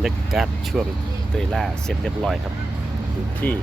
รยากาศช่วงเตยล่าเสร็จเรียบร้อยครับ อยู่ที่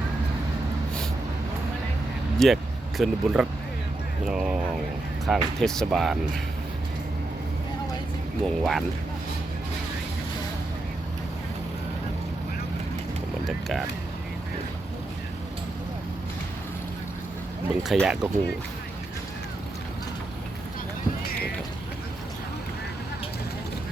แยกเขื่อนบุญรัตน์นองข้างเทศบาลม่วงหวานบรรยากาศบึงขยะก็หูนะครับ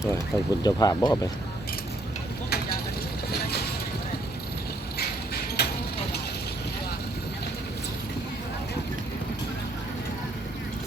โอ้ยทางคุณเจ้าภาพบอกไป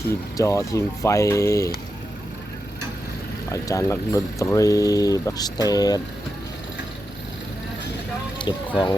ทีมจอทีมไฟ อาจารย์นักดนตรีแบ็กสเตจเก็บของ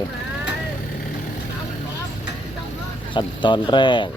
ขั้นตอนแรก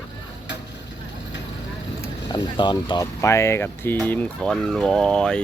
ขั้นตอนต่อไปกับทีมคอนวอย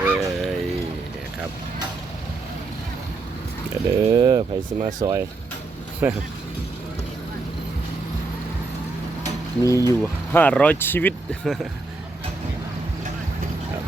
เอ้ยครับเด้อไผสมาซอย มีอยู่ 500 ชีวิตครับ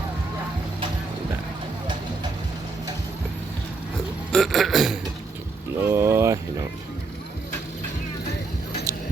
โอ้ยน้อง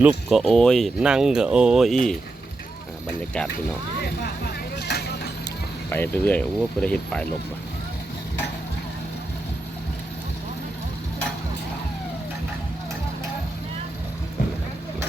ลุกก็โอยนั่งก็โอยบรรยากาศพี่น้องไปเรื่อยๆโอ้ก็ได้เห็นปลายลบอะ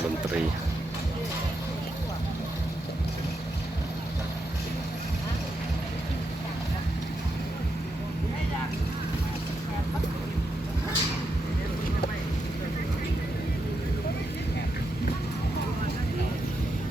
ดนตรี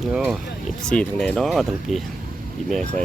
โอ้ยิบสี่ทางไหนเนาะทั้งปีอีเมย์ค่อย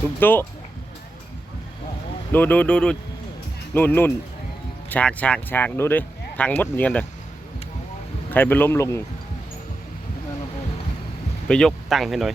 ตุ๊กตุ๊ดูดูดูดูนู่นนู่นฉากฉากฉากดูดิทางมดอย่างนั้นเลยใครไปล้มลง ไปยกตั้งให้หน่อย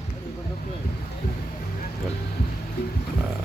เอ่อ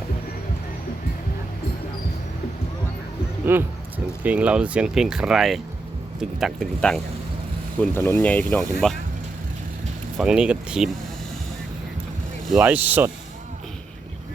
อืมเสียงเพลงเราเสียงเพลงใคร ตึงตังตึงตังคุณถนนใหญ่พี่น้องเห็นปะฝั่งนี้ก็ทีมไลฟ์สด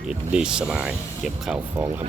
ยินดีสมายเก็บข้าวของครับ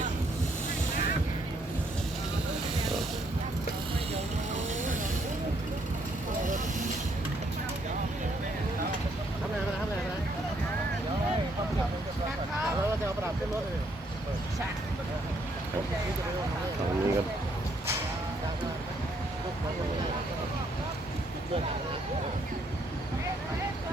ฝั่งนี้ก็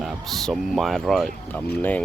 ดาบสมหมายร้อยตำแหน่ง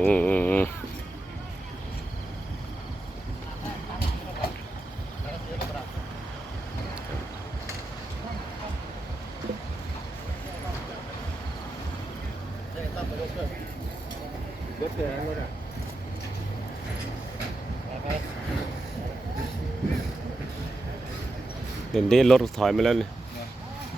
เดี๋ยวนี้รถถอยมาแล้วเนี่ย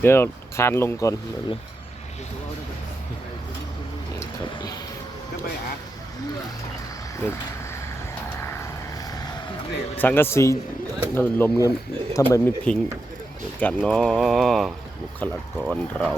เดี๋ยวเราคานลงก่อนแบบนี้ครับสังกะสีลมเงี้ยทำไมไม่พิงกันเนาะบุคลากรเรา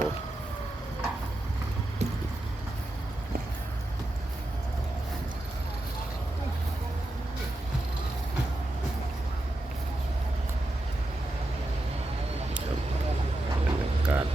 บรรยากาศ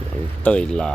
หลัง เตยลา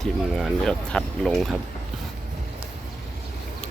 ทีมงานก็ทัดลงครับ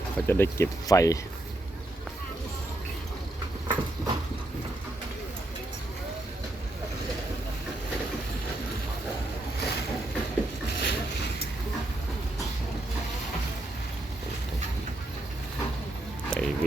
เขาจะได้เก็บไฟ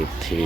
ไปวิธี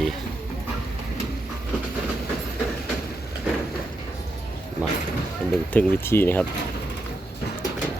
มาเป็นเบิ่งถึงวิธีนี่ครับ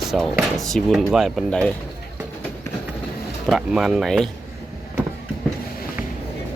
เสาชิบุนไหวปันไดประมาณไหน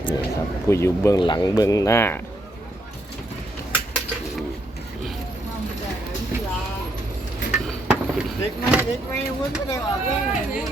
นี่ครับผู้อยู่เบื้องหลังเบื้องหน้าเด็กไม่เด็กไม่วุ้นไม่ได้ออกเล่นเลยนี่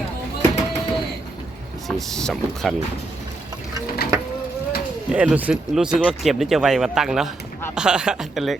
สิ่งสำคัญ เอ๊ะรู้สึกรู้สึกว่าเก็บนี่จะไวกว่าตั้งเนาะแต่เล็ก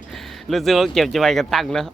รู้สึกว่าเก็บจะไวกว่าตั้งเนาะ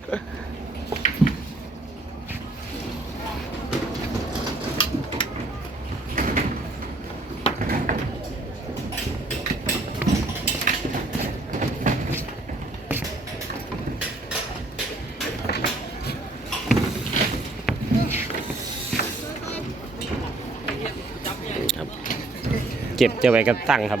ก็บจะไว้กับตั้งครับ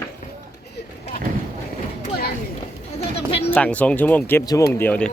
ตั้งสองชั่วโมงเก็บชั่วโมงเดียวดิ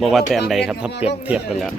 บอกว่าแต่อันใดครับถ้าเปรียบเทียบกันแล้ว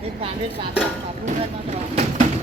เด็กบานเด็กบานขอบคุณท่านมาตลอด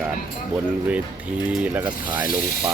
ากาศบนเวทีแล้วก็ถ่ายลงไป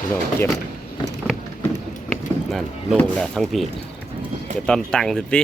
พี่น้องเก็บ นั่นโล่งแล้วทั้งผีเดี๋ยวตอนตังสิติ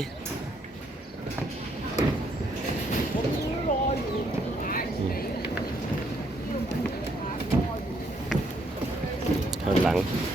ข้าง หลัง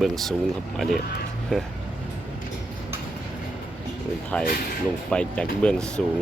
เบื้องสูงครับอันนี้ถ่ายลงไปจากเบื้องสูง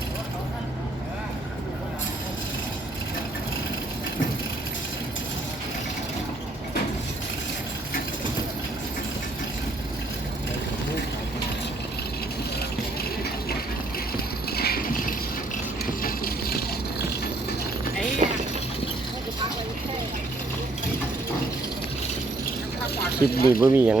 คลิปนี้บ่มียัง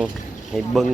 ให้เบิ่ง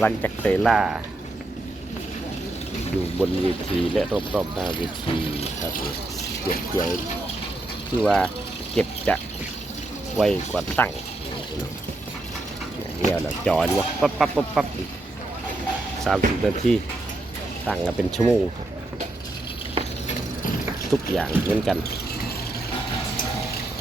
หลังจากเตยล่า อยู่บนเวทีและรอบๆหน้าเวทีครับเก็บเกี่ยวคือว่าเก็บจะไวกว่าตั้งเนี่ยแล้วจอนวะปั๊บปั๊บปั๊บปั๊บสามสิบนาทีตั้งกันเป็นชั่วโมง ทุกอย่างเหมือนกัน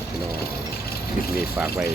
พี่น้องคลิปนี้ฝากไว้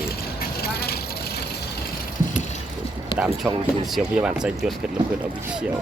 ตามช่องคุณเสียวพยาบาลใส่จดเกันระเบิดออฟฟิเชียล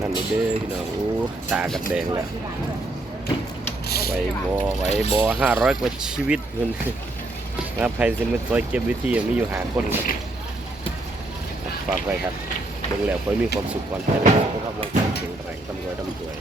นั่นเลยเด้อพี่น้องโอ้ตากัดแดงแล้วไว้บอไว้บอห้าร้อยกว่าชีวิตเงินนะครับใครจะมาซอยเก็บวิธีมีอยู่หาคนครับฝากไว้ครับเบิ่งแล้วคอยมีความสุขก่อนไปเลยพวกกำลังใจแข็งแรงตำรวจตำรวจ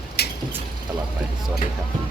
ตลอดไปสวัสดีครับ